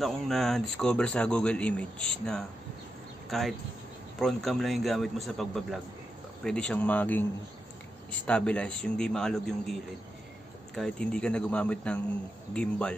meron akong na-discover sa Google Image na kahit front cam lang yung gamit mo sa pagbablog, pwede siyang maging stabilize, yung di maalog yung gilid. Kahit hindi ka na gumamit ng gimbal.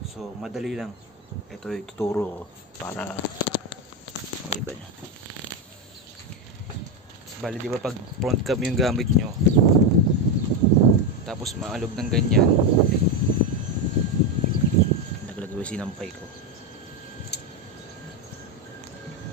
So, madali lang. Ito ituturo ko para makita nyo. Bali, di ba pag front cam yung gamit nyo, tapos maalog ng ganyan, yung sinampay ko.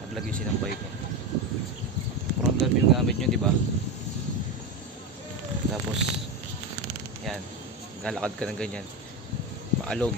Naglagay yung sinampay ko. Front cam yung gamit nyo di ba? Tapos yan. Galakad ka ng ganyan. Maalog.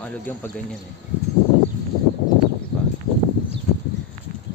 Maalog yan pag ganyan eh. Diba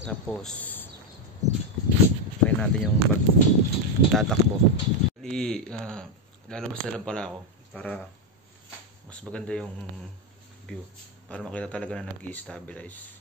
tapos try natin yung pag tatakbo Bali, ah, lalabas na lang pala ako para mas maganda yung view para makita talaga na nag-stabilize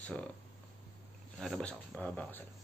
so lalabas ako. Bababa ako sa loob.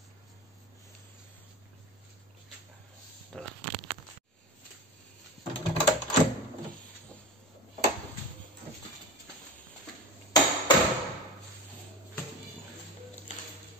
Tara.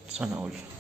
Sana all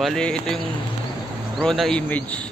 Bale, ito yung raw na image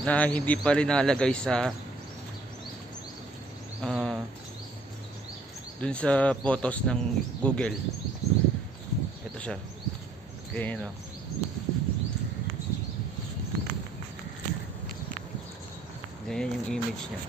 na hindi pa rin nalagay sa ah, dun sa photos ng Google. Ito siya. Ganyan o. Ganyan yung image niya.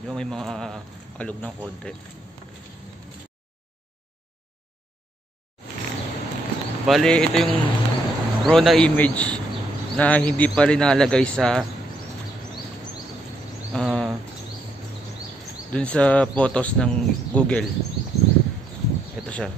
Ba may mga alog ng konti. Bale, ito yung raw na image na hindi pa rin nalagay sa ah, dun sa photos ng Google. Ito siya.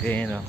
Ganyan o.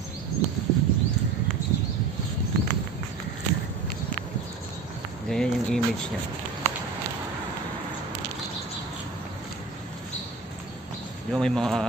Ganyan yung image niya. Ba may mga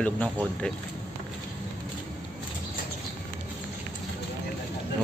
alog ng konti.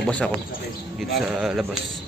Lumabas ako dito sa labas.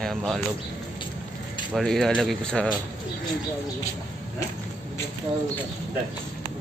Ayan, maalog. Bali, ilalagay ko sa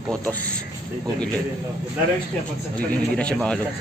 photos. Google yan. Magiging hindi na siya maalog.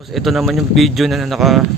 Ito naman yung video na naka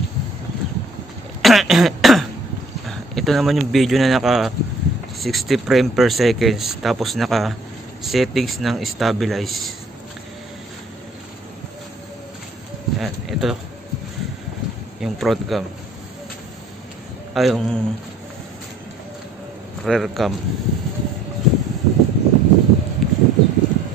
Ito naman yung video na naka 60 frame per seconds tapos naka settings ng stabilize. Yan, ito yung front cam. Ay, yung rear cam.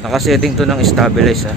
Nakasetting to ng stabilize ha.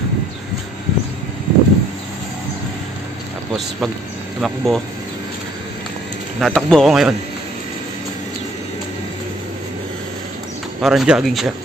Tapos pag tumakbo, natakbo ako ngayon. Parang jogging siya.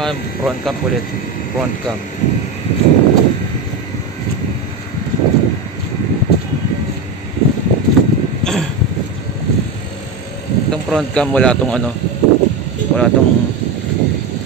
Naman front cam ulit. Front cam. Itong front cam wala tong ano wala tong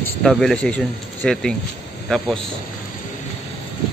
stabilization setting. Tapos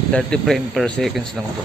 30 frame per seconds lang to.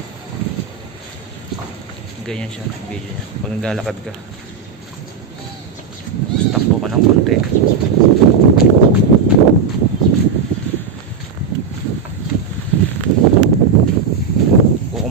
Ganyan siya video niya. Pag naglalakad ka tapos takbo ka ng konti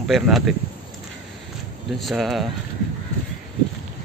compare natin. Dun sa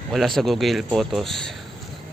wala sa Google Photos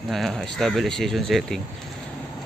na stabilization setting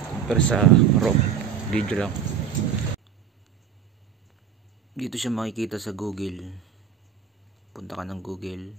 compare sa RAW video lang. Dito siya makikita sa Google. Punta ka ng Google.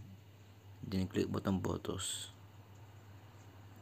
Then click button photos.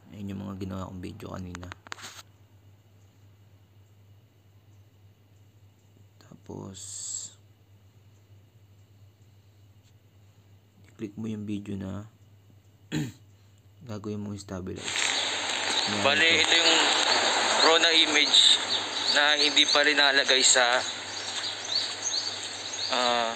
Ayun yung mga ginawa kong video kanina. Tapos click mo yung video na gagawin mong stabilize. Yan, Bale, ito. ito yung raw na image na hindi pa rin nalagay sa ah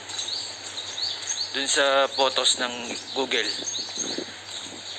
dun sa photos ng Google.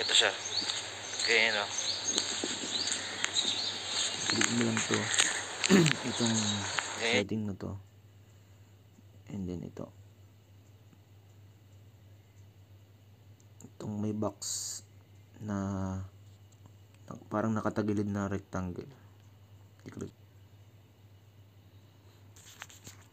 Ito siya. Kaya no. Click mo lang to. Itong Eh. setting na to. And then ito. Itong may box na, parang nakatagilid na rectangle. I-click.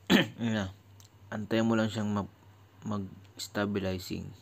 Na. Antayin mo lang siyang mag, mag-stabilizing.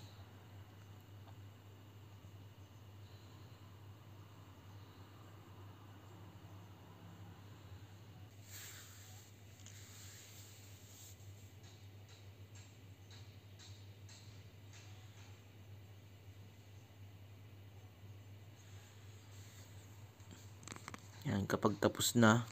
Yan, kapag tapos na,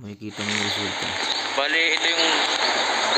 makikita mo yung resulta. Bale, ito yung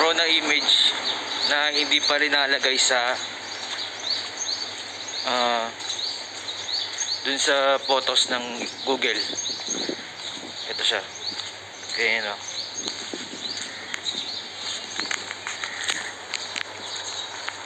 raw na image na hindi pa rin nalagay sa ah dun sa photos ng Google. Ito siya. Kaya no.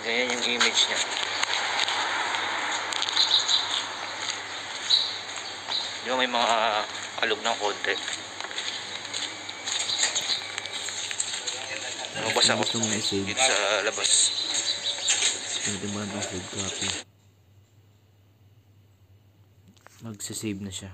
Ganyan yung image niya. Yung may mga alog ng konti. Lumabas ako dito sa labas. Pwede mo lang itong save copy. Magsasave na siya.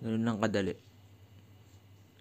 Ganun lang kadali.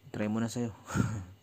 Try mo na sa'yo.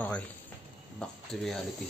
okay. Back to reality.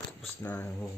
Tapos na yung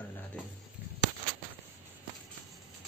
ano natin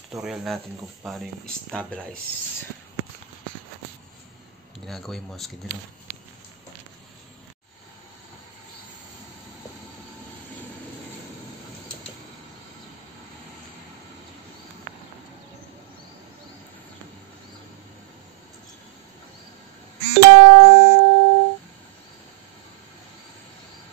tutorial natin kung paano yung stabilize ginagawa yung mouse ganyan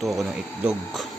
lang Luto ako ng itlog.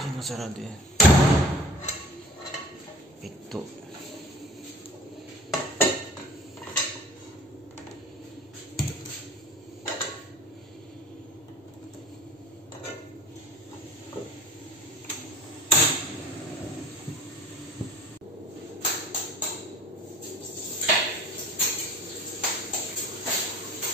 Hindi masarado yan.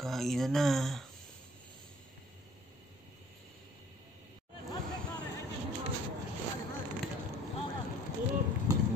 Kain na na.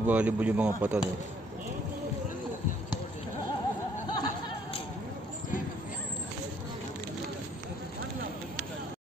Volleyball yung mga pata no.